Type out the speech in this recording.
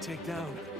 take down.